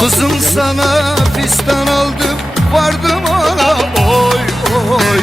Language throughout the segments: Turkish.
Kızım sana fistan aldım vardım ona oy oy.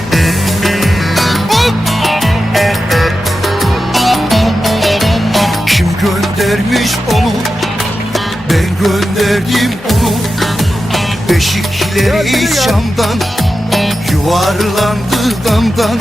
Kim göndermiş onu? Ben gönderdim onu. Beşikleri Şam'dan yuvarlandı damdan.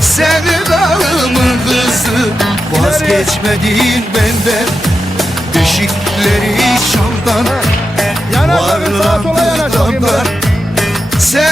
Sevdalımın kızı vazgeçmedin benden. Beşikleri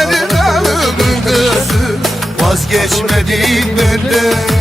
bak. Sevdalımın kızı vazgeçmedin benden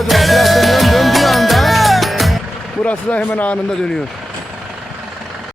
operasyonun döndüğü anda burası da hemen anında dönüyor.